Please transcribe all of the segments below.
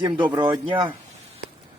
Всім доброго дня.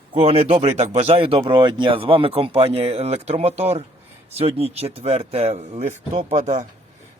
Кого не добрий, так бажаю доброго дня. З вами компанія Електромотор. Сьогодні 4 листопада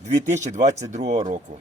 2022 року.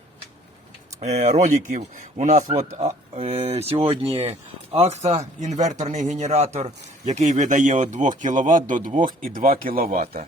Е, Роликів у нас от, е, сьогодні Акса інверторний генератор, який видає від 2 кВт до 2,2 кВт.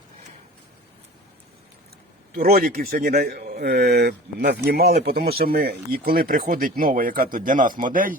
Роликів сьогодні е, назнімали, тому що ми, і коли приходить нова, яка тут для нас модель,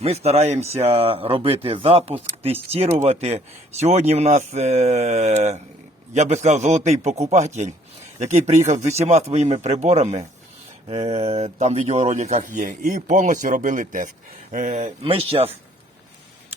ми стараємося робити запуск, тестувати. Сьогодні в нас, е, я би сказав, золотий покупатель, який приїхав з усіма своїми приборами. е, Там в відеороликах є, і повністю робили тест. Е, Ми зараз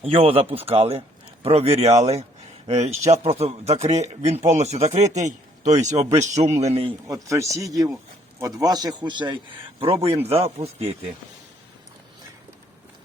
його запускали, провіряли. Зараз просто закри... він повністю закритий, тобто обезшумлений від сусідів, від ваших ушей. Пробуємо запустити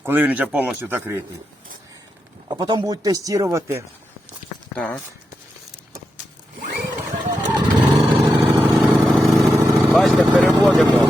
коли він вже повністю закритий. А потім будуть тестувати. Так. Бачите, переводимо.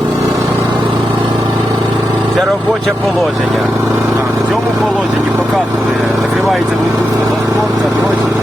Це робоче положення. Так, в цьому положенні показує, закривається Bluetooth заслонка, дротик,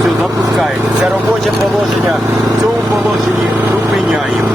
все, запускається. Це робоче положення. В цьому положенні зупиняємо.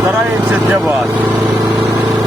Стараємося для вас.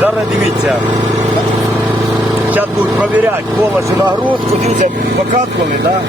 Зараз дивіться. Зараз будуть перевіряти повністю нагрузку. Дивіться, показували, так? Да?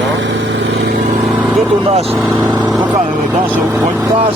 Тут у нас да, що вольтаж,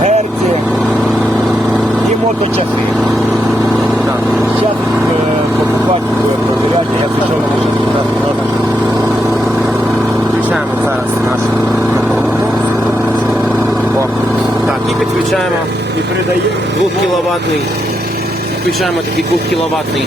герці і моточаси. Зараз е, покупати буде перевіряти, я пішов. Включаємо зараз наш Так, і підключаємо І передає 2 кВт. Підключаємо такий 2 кВт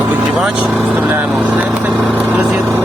обігрівач, вставляємо в розетку.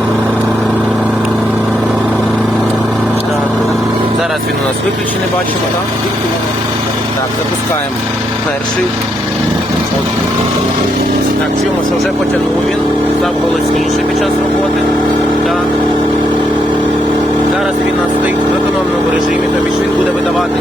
Зараз він у нас виключений, бачимо, так? Так, запускаємо перший. Так, чуємо, що вже потягнув він, став голосніше під час роботи. Так. Зараз він нас стоїть в економному режимі, тобі він буде видавати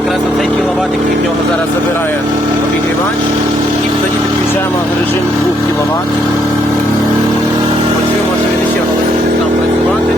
якраз на цей кіловат, який в нього зараз забирає обігрівач. І тоді підключаємо режим 2 кВт. Почуємо, що він ще голосніше став працювати.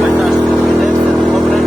Вольтаж трохи йде, все добре.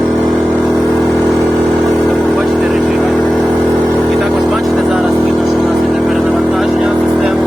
Тобто, Бачите режими. І також бачите, зараз видно, що у нас іде перенавантаження систем.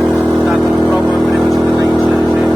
Так, ми пробуємо переключити на інший режим.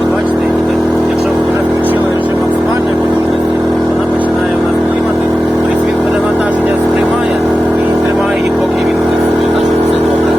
От Бачите, і так, якщо ви вже включили режим максимальної потужності, вона починає в нас клімати. Тобто він перенавантаження сприймає і тримає їх, поки він працює. Так що все добре.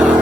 Так.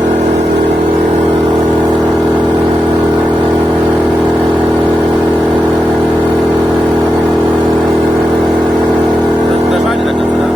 Нажали на це, так?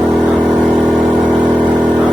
Так.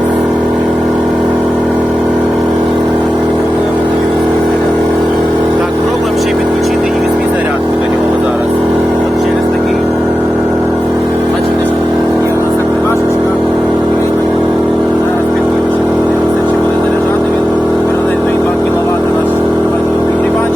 Так, пробуємо ще й підключити USB зарядку до нього зараз. От через такий. Бачите, що є у нас закривашечка. Зараз підключимо. Дивимося, чи буде заряджати він. Паралельно і 2 кВт наш обігрівач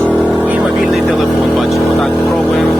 і мобільний телефон бачимо. Так, пробуємо.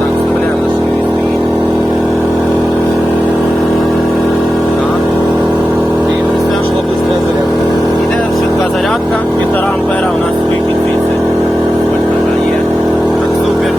Так, вставляємо наш USB. Так. Дивимося, що швидка зарядка. Іде швидка зарядка, 1,5 ампера у нас вихід звідси. Вольтажа є. Так, супер.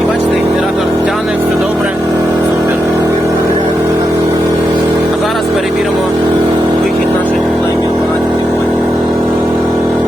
І бачите, генератор тягне, все добре. Супер. А зараз перевіримо вихід наших плення 12 вольт.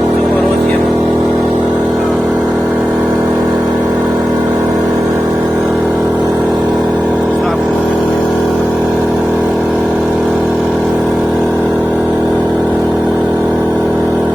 В цьому році. Так.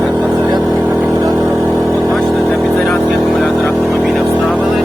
Так, на зарядку акумулятора. От бачите, для підзарядки акумулятора автомобіля вставили.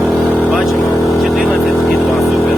Бачимо 14,2 супер.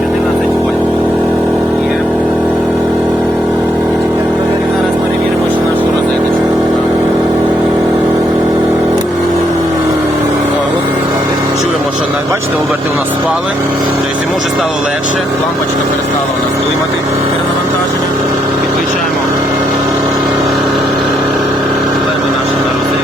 14 вольт. Є. І Зараз перевіримо, що нашу розеточку. На- бачите, оберти у нас спали, тобто йому вже стало легше, лампочка перестала у нас климати перенавантаження. Підключаємо Проблеми наші на.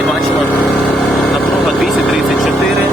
І бачимо, напруга 234.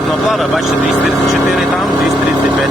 воно плаває, бачите, 234 там, 235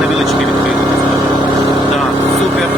невеличкий відкрив. Так, супер,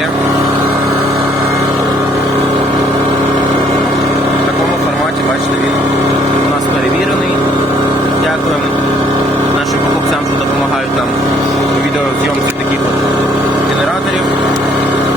є. В такому форматі, бачите, він у нас перевірений. Дякуємо нашим покупцям, що допомагають нам у відеозйомці таких от генераторів,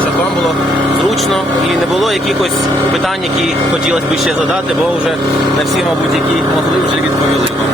щоб вам було зручно і не було якихось питань, які хотілося б ще задати, бо вже не всі, мабуть, які могли вже відповіли вам.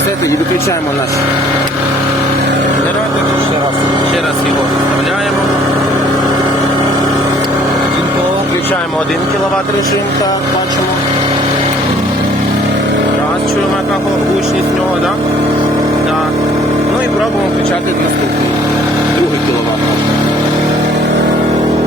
Все, тоді виключаємо наш генератор ще раз. Ще раз його вставляємо. Включаємо 1 кВт режим, так, бачимо. Раз, чуємо, яка гучність нього, так? Так. Ну і пробуємо включати наступний. Другий кіловат.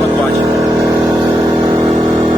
От бачите.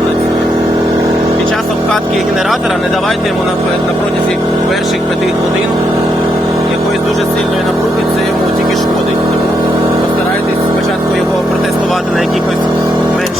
Працює. Під час генератора не давайте йому на, протязі перших 5 годин якоїсь дуже сильної напруги, це йому тільки шкодить. Тому постарайтесь спочатку його протестувати на якихось менш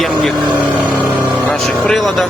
ємких наших приладах.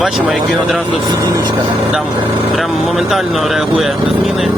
Бачимо, як він одразу там прям моментально реагує на зміни.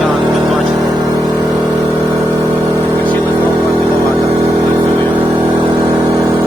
Так, тут бачимо. Включили знову 2 кВт. Працює.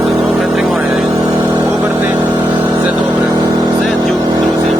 Це добре тримає він. Оберти. Це добре. Це дюк, друзі.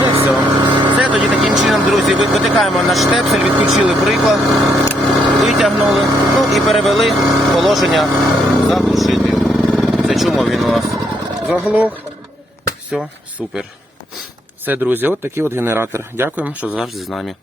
Ну і все. Все тоді таким чином, друзі, на штепсель, відключили приклад, витягнули, ну і перевели положення заглушити. Це чому він у нас заглох. Все, супер. Все, друзі, от такий от генератор. Дякуємо, що завжди з нами.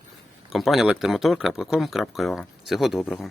Компанія електромотор.com.ua. Всього доброго.